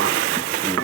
มา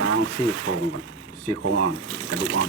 ล้างซี่โครงก่อนซี่โครงอ่อนกระดูกอ่อน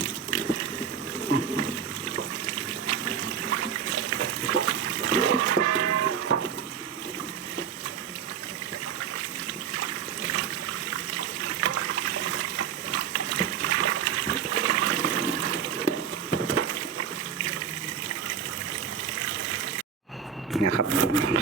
เนี่ยครับ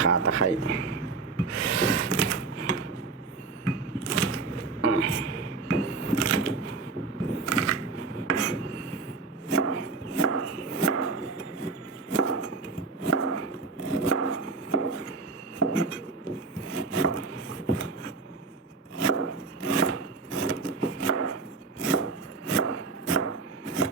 ขาตะไคร้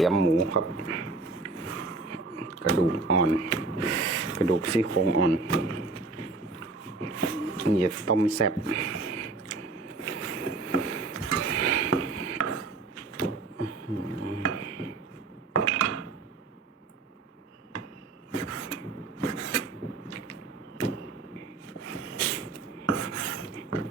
ตรียมหมูครับ กระดูกอ่อน กระดูกซี่โครงอ่อนนี่ต้มแซ่บ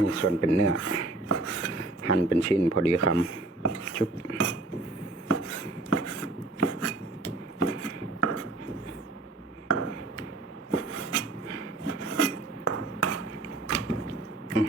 นี่ส่วนเป็นเนื้อ หั่นเป็นชิ้นพอดีคำชุบ นะ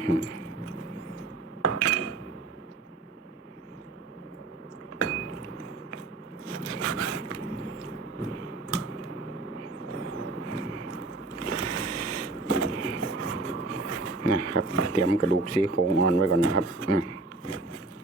ครับ เตรียมกระดูกซี่โครงอ่อนไว้ก่อนนะครับ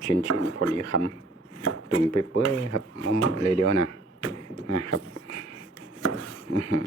ชิ้นชิ้นพอดีคำตุ่นไปเปื่อยๆครับมามเลยเดียวนะนะครับอื้อหือ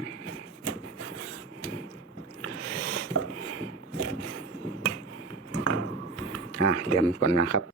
อ่ะเตรียมก่อนนะครับ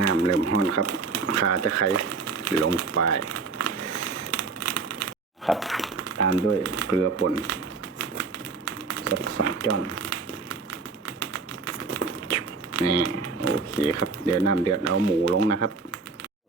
น้ำเริ่มห้อนครับขาจะไขลงไป ครับ ตามด้วยเกลือป่นสักสองจ้อนนี่โอเคครับ เดี๋ยวน้ำเดือดเอาหมูลงนะครับ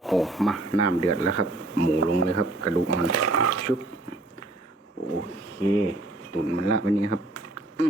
โอ้มาน้ำเดือดแล้วครับ หมูลงเลยครับ กระดูกอ่อนชุบโอเค ตุ๋นมันละวันนี้ครับอื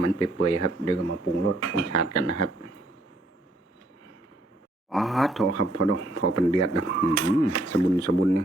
มันเปื่อยๆครับเดี๋ยวก็มาปรุงรสปรุงชาติกันนะครับอ๋อโถครับพอดพอเป็นเดือดนะสบุนสบุนนี่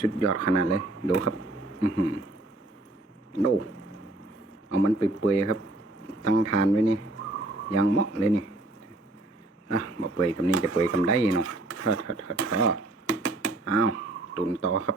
สุดยอดขนาดเลยดูครับอือหือโดเอามันไปเปื่อยครับ ตั้งทานไว้นี่ยังเหมาะเลยนี่อะมาเปื่อยกับนี่จะเปื่อยกับได้เนาะทอดทอดทอดทอดอ้าวตุนต่อครับ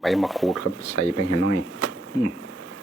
ใบมะกรูดครับใส่ไปให้น่อย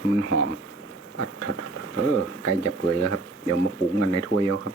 มันหอมอัดเออใกล้จะเปื่อยแล้วครับ เดี๋ยวมาปรุงกันในถ้วยเอาครับ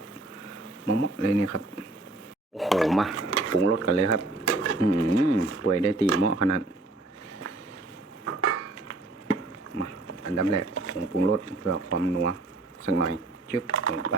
มาเหมะเลยนี่ครับ โอ้โห มาปรุงรสกันเลยครับ อืมเปื่อยได้ตีเหมาะขนาด มา อันดับแรกผงปรุงรสเพื่อความนัวสักหน่อยชึบลงไป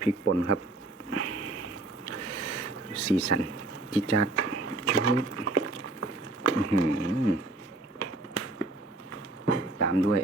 พริกป่นครับ สีสันจิจัด ชึบตามด้วย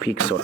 พริกสด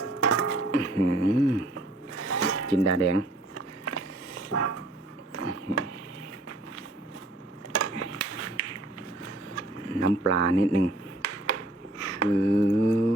จินดาแดง น้ำปลานิดนึงชือ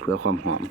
เพื่อความหอม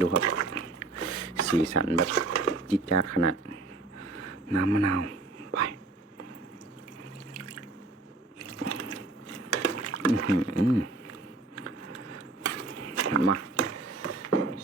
ดูครับ สีสันแบบจิตจาดขนาด น้ำมะนาวไปหันมา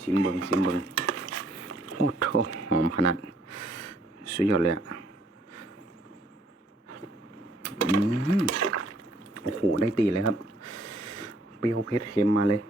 ซิมเบิงซิมเบิงโอ้โถหอมขนาด สุดยอดเลยอะโอ้โห ได้ตีเลยครับ เปรี้ยวเผ็ดเค็มมาเลย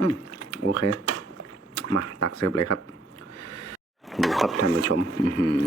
อืม โอเค มาตักเสิร์ฟเลยครับ ดูครับท่านผู้ชมอือหือ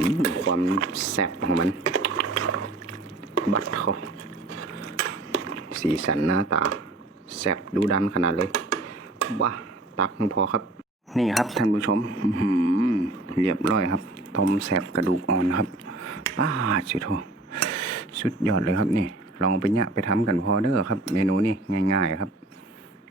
ความแซ่บของมัน บัดเขาสีสันหน้าตาแซ่บดูดันขนาดเลยว้าตักเพียงพอครับ นี่ครับท่านผู้ชมหือเรียบร้อยครับต้มแซ่บกระดูกอ่อนครับป้าจิโทสุดยอดเลยครับนี่ ลองไปเนี่ยไปทำกันพอเด้อครับ เมนูนี่ง่าย ๆ ครับ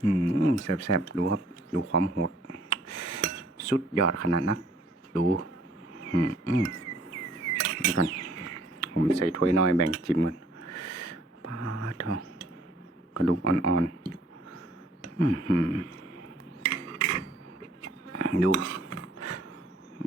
อืมแซ่บๆดูครับ ดูความโหด สุดยอดขนาดนัก ดูอืมอืมดี๋ยวก่อนผมใส่ถ้วยน้อยแบ่งจิ้มกันปลาทองกระดูกอ่อนๆอืมหืมดู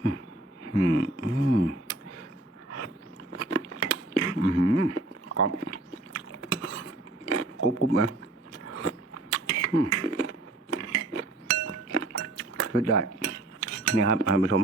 อืมอืมอืมอืมกรอบกรุบกรุบเลยอืม สุดยอดนี่ครับท่านผู้ชม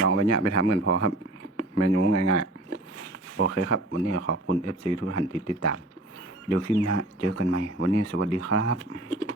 ลองไปเนี่ยไปทำกันพอครับ เมนูง่ายๆ โอเคครับ วันนี้ขอบคุณ FC ทุกท่านที่ติดตาม เดี๋ยวคลิปหน้าเจอกันใหม่ วันนี้สวัสดีครับ